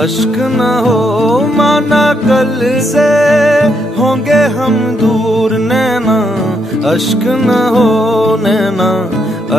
अश्क न हो, माना कल से होंगे हम दूर। नैना अश्क न हो, नैना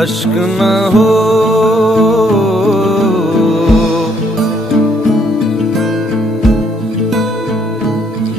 अश्क न हो।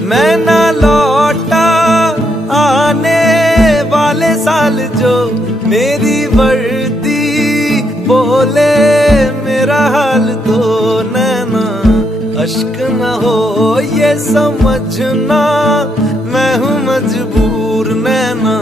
मैं ना लौटा आने वाले साल जो मेरी वर्दी बोले मेरा हाल तो नैना, अश्क न हो ये समझना। मैं हूँ मजबूर नैना,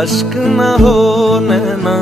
अश्क न हो नैना,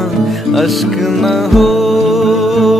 अश्क न हो।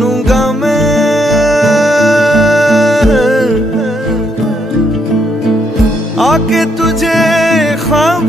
बनूँगा मैं। आके तुझे ख्वाब